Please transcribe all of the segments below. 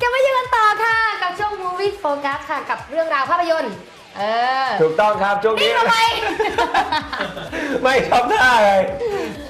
กลับมาอยู่กันต่อค่ะ กับช่วง Movie Focus ค่ะ กับเรื่องราวภาพยนตร์ เออถูกต้องครับช่วงนี่นี้ ทำไม ไม่ทำท่าไง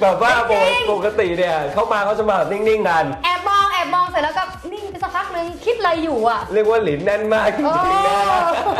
แบบว่าปจกริง ปกติเนี่ยเข้ามาเขาจะมาแบบนิ่งๆกันแอบมองแอบมองเสร็จแล้วก็นิ่งไปสักพักนึงคิดอะไรอยู่อะ เรียกว่าหลินแน่นมากจริงๆนะโอ้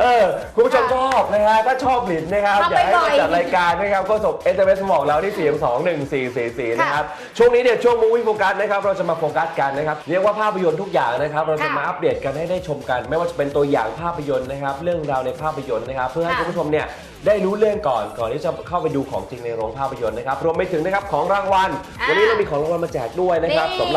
เออคุณผู้ชมชอบนะฮะถ้าชอบหลินนะครับทำอยากให้บ่อยมาๆจัดรายการนะครับก็ส่ง SMS มาบอกเราที่ 4 2 1 4 4 4ค่ะนะครับ ช่วงนี้เนี่ยช่วงมูวี่โฟกัสนะครับเราจะมาโฟกัสกันนะครับเรียกว่าภาพยนตร์ทุกอย่างนะครับเราจะค่ะมาอัปเดตกันให้ได้ชมกัน ไม่ว่าจะเป็นตัวอย่างภาพยนตร์นะครับเรื่องราวในภาพยนตร์นะครับเพื่อให้ค่ะคุณผู้ชมเนี่ยได้รู้เรื่องก่อนก่อนที่จะเข้าไปดูของจริงในโรงภาพยนตร์นะครับรวมไปถึงนะครับของรางวัลอ่าวันนี้เรามีของรางวัลมาแจกด้วยนะครับนี่สำห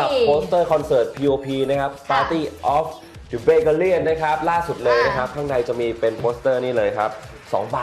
รับโปสเตอร์คอนเสิร์ต POP นะครับค่ะ Party of The b a g e r i a n นะครับ ล่าสุดเลยนะครับ ข้างในจะมีเป็นโปสเตอร์นี่เลยครับสองใบ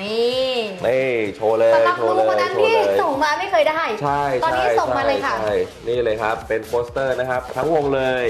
นี่นี่โชว์เลยสำหรับโชลุว์งเลยคนนั้นโชว์ที่เลยส่งมาไม่เคยได้ ใช่ตอนนี้ใช่ส่งมาเลยค่ะ ใช่นี่เลยครับเป็นโปสเตอร์นะครับ ทั้งวงเลย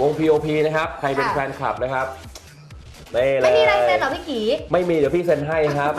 วง POP นะครับ ใครเป็นค่ะ แฟนคลับนะครับ นี่เลยไม่มีลายเซ็นเหรอพี่กีไม่มีเดี๋ยวพี่เซ็นให้ครับ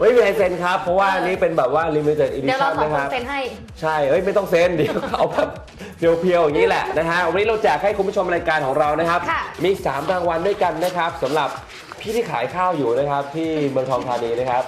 ไม่มีลายเซ็นครับ เพราะว่าอันนี้เป็นแบบว่า limited เดี๋ยวเรา edition สองนะคคนรับ เซ็นให้ ใช่เอ้ยไม่ต้องเซ็นเดี๋ยวเอาแบบเพียวๆอย่างนี้แหละนะฮะวันนี้เราแจกให้คุณผู้ชมรายการของเรานะครับ ค่ะ มี 3 รางวัลด้วยกันนะครับสำหรับพี่ที่ขายข้าวอยู่นะครับที่เมืองทองธานีนะครับ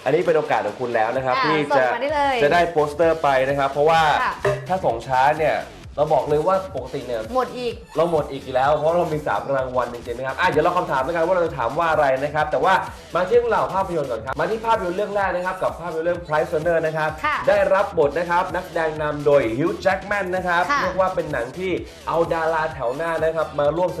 อันนี้เป็นโอกาสของคุณแล้วนะครับอ่าที่ส่จะงมาได้เลยจะได้โปสเตอร์ไปนะครับ เพราะว่าค่ะ ถ้าส่งช้าเนี่ย เราบอกเลยว่าปกติเนี่ยหมดอีก เราหมดอีกแล้วเพราะเรามี3รางวัลจริงๆนะครับอะเดี๋ยวเราคำถามแล้วกันว่าเราจะถามว่าอะไรนะครับ แต่ว่ามาที่เรื่องราวภาพยนตร์ก่อนครับ มาที่ภาพยนตร์เรื่องแรกนะครับ กับภาพยนตร์เรื่อง Prisoner นะครับ ค่ะ ได้รับบทนะครับนักแสดงนำโดยฮิวจ์แจ็คแมนนะครับค่ะ เรียกว่าเป็นหนังที่เอาดาราแถวหน้านะครับมาร่วมแส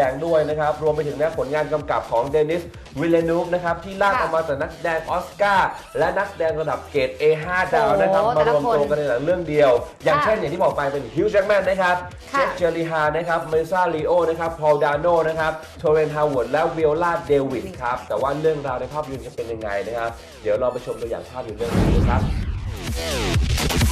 ดงด้วยนะครับ รวมไปถึงนะผลงานกำกับของเดนิสวิลเลนูฟนะครับที่ลากค่ะออกมาแต่นักแสดงออสการ์และนักแสดงระดับเกรด A5 ดาวนะครับโอ้โหมารวมแต่ละคนตัวกันในหนังเรื่องเดียว อย่างค่ะ เช่นอย่างที่บอกไปเป็นฮิวจ์แจ็คแมนนะครับเจค่ะฟเจอริฮานะครับเมซ่าลีโอนะครับพอลดาโนนะครับโทเรนฮาวเวิร์ดและวิโอลาเดวิดครับ แต่ว่าเรื่องราวในภาพยนตร์จะเป็นยังไงนะครับ เดี๋ยวเราไปชมตัวอย่างภาพยนตร์เรื่องนี้ครับ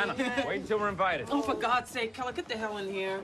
Anna, wait until we're invited. Oh, for God's sake, Keller, get the hell in here.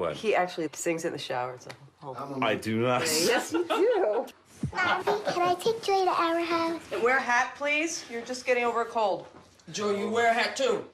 What? He actually sings in the shower. It's a whole I do not. Yes, you do. Mommy, can I take Joy to our house? Wear a hat, please. You're just getting over a cold. Joy, you wear a hat too.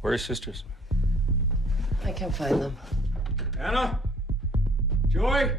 Where are your sisters? I can't find them. Anna? Joy?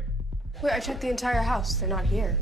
Wait, I checked the entire house. They're not here.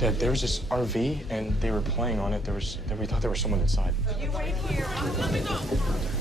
Dad, there was this RV and they were playing on it. There was we thought there was someone inside. You wait here. Let me go.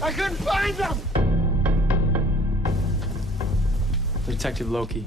I couldn't find them! Detective Loki.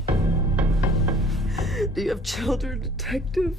Do you have children, detective?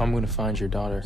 I'm gonna find your daughter.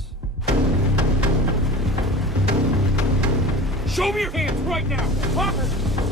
Show me your hands right now! Huh?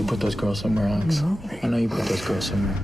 You put those girls somewhere, Alex. I know you put those girls somewhere.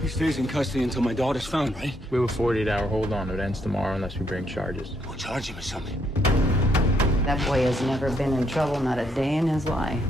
He stays in custody until my daughter's found, right? We have a 48 hour hold on. It ends tomorrow unless we bring charges. We'll charge him with something. That boy has never been in trouble, not a day in his life.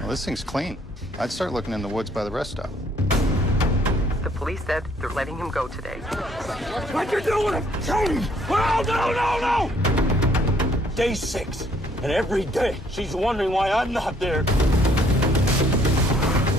Well, this thing's clean. I'd start looking in the woods by the rest stop. The police said they're letting him go today. What you doing? Tell me! Oh, no, no, no! Day six. And every day she's wondering why I'm not there.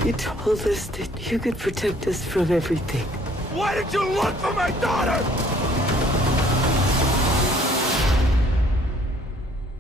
You told us that you could protect us from everything. Why did you look for my daughter?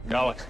Alex.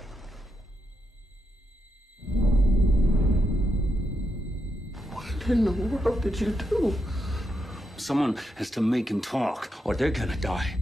What in the world did you do? Someone has to make him talk, or they're gonna die.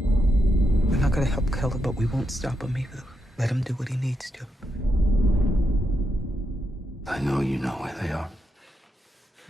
We're not gonna help Keller, but we won't stop him either. Let him do what he needs to. I know you know where they are.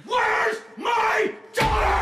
Where's my daughter?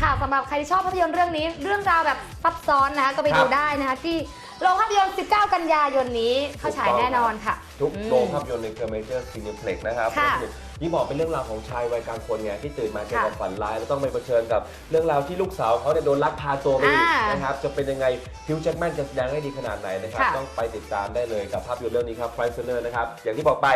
ค่ะสำหรับใครที่ชอบภาพยนตร์เรื่องนี้ เรื่องราวแบบซับซ้อนนะคะก็ไปครัดูบได้นะคะที่โรงภาพยนตร์ 19 กันยายนนี้เข้าฉายแน่นอนค่ะ ทุกโรงภาพยนตร์ในเครือเมเจอร์ซีนิเพล็กนะครับค่ะรวมถึงยิ่งบอกเป็นเรื่องราวของชายวัยกลางคนไงที่ตื่นมาเจอกับค่ะฝันร้ายแล้วต้องไปเผชิญกับเรื่องราวที่ลูกสาวเขาเนี่ยโดนลักพาตัวไปอีกอ่านนะครับจะเป็นยังไงพิวแจ็คแมนจะแสดงได้ดีขนาดไหนนะครับค่ะ ต้องไปติดตามได้เลยกับภาพยนตร์เรื่องนี้ครับ Prisoner นะครับอย่างที่บอกไป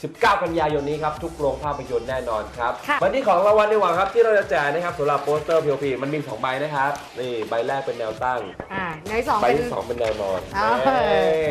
19 กันยายนนี้ครับทุกโรงภาพยนตร์แน่นอนครับค่ะ วันนี้ของรางวัลในหวังครับที่เราจะแจกนะครับสำหรับโปสเตอร์ POP มันมีสองใบนะครับนี่ใบแรกเป็นแนวตั้ง อ่าในสองใบเป็น ที่สองเป็นแนวนอนอ๋อเอ้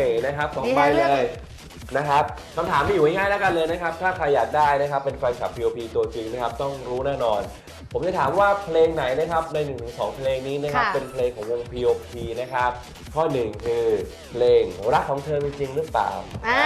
ยนะครับสองมีใบให้เลืเลอก ย นะครับคำถามมีอยู่ง่ายๆแล้วกันเลยนะครับ ถ้าใครอยากได้นะครับเป็นแฟนคลับ POP ตัวจริงนะครับต้องรู้แน่นอน ผมจะถามว่าเพลงไหนนะครับใน1นถึงสเพลงนี้นะครับค่ะ เป็นเพลงของวง POP นะครับข้อหนึ่งคือเพลงรักของเธอมีจริงหรือเปล่าอ่า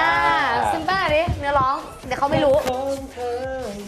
ซิมเปิลดิเนื้อร้อง เดี๋ยวเขาไม่รู้ของเธอ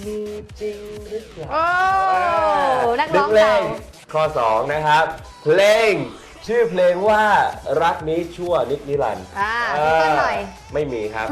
มีจริงหรือเปล่า โอ้นักร้องเพลเก่างข้อ 2 นะครับ เพลง ชื่อเพลงว่ารักนี้ชั่วนิดนิรันดร์อ่าซิมเปิลหน่อย ไม่มีครับ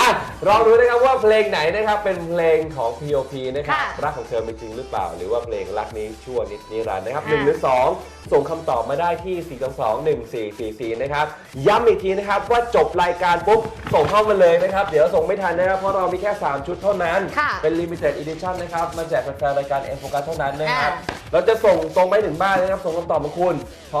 อะลองดูนะครับว่าเพลงไหนนะครับเป็นเพลงของ P.O.P นะครับค่ะรักของเธอเป็นจริงหรือเปล่า หรือว่าเพลงรักนี้ชั่วนิดนิรันดร์นะครับหอ่านึ่งหรือ2ส่งคำตอบมาได้ที่ 4 2 2 1 4 4 4 นะครับ ย้ำอีกทีนะครับว่าจบรายการปุ๊บส่งเข้ามาเลยนะครับ เดี๋ยวส่งไม่ทันนะครับ เพราะเรามีแค่ 3 ชุดเท่านั้น ค่ะ เป็น limited edition นะครับ มาแจกแฟนๆรายการ M Focus เท่านั้นนะครับอ่าเราจะส่งตรงไปถึงบ้านนะครับ ส่งคำตอบมาคุณ พร้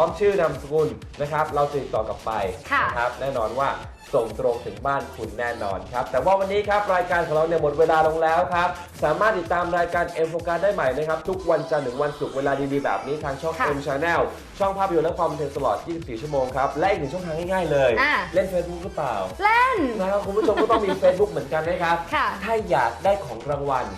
อมชื่อนามสกุลนะครับ เราจะติดต่อกลับไปค่ะ นะครับ แน่นอนว่า ส่งตรงถึงบ้านคุณแน่นอนครับ แต่ว่าวันนี้ครับรายการของเราเนี่ยหมดเวลาลงแล้วครับ สามารถติดตามรายการ M Focus ได้ใหม่นะครับ ทุกวันจันทร์ถึงวันศุกร์เวลาดีๆแบบนี้ทางช่องค่ะ M Channel ช่องภาพยนตร์และความบันเทิงตลอด 24 ชั่วโมงครับ และอีกหนึ่งช่องทางง่ายๆเลย อ่าเล่น Facebook หรือเปล่า เล่น นะครับคุณผู้ชมก็ต้องมี Facebook เหมือนกันนะครับ ค่ะถ้าอยากได้ของรางวัล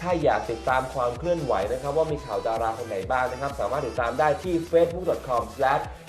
ถ้าอยากติดตามความเคลื่อนไหวนะครับ ว่ามีข่าวดาราคนไหนบ้างนะครับ สามารถติดตามได้ที่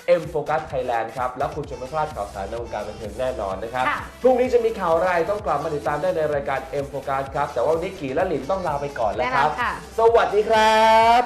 facebook.com/mfocusthailand ครับ แล้วคุณจะไม่พลาดข่าวสารในวงการบันเทิงแน่นอนนะครับค่ะพรุ่งนี้จะมีข่าวอะไรต้องกลับมาติดตามได้ในรายการ M Focus ครับ แต่ว่าวันนี้กี่และหลินต้องลาไปก่อนแล้วครับแน่นอนค่ะสวัสดีครับ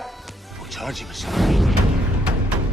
We're charging us something.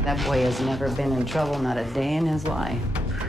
That boy has never been in trouble, not a day in his life.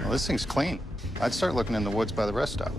Well, this thing's clean. I'd start looking in the woods by the rest stop.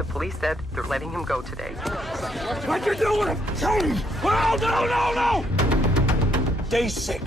The police said they're letting him go today. What you doing? Tell me! Oh, no, no, no! Day six,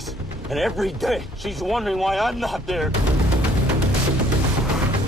and every day she's wondering why I'm not there.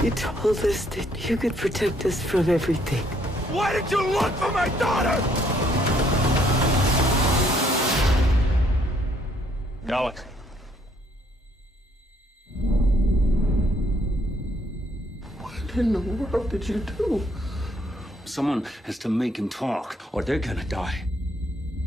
You told us that you could protect us from everything. Why did you look for my daughter? Alex. What in the world did you do? Someone has to make him talk, or they're gonna die.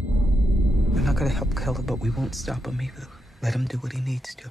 We're not gonna help kill her, but we won't stop him either. Let him do what he needs to.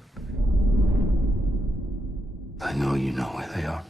I know you know where they are.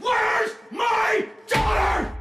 Where's my daughter?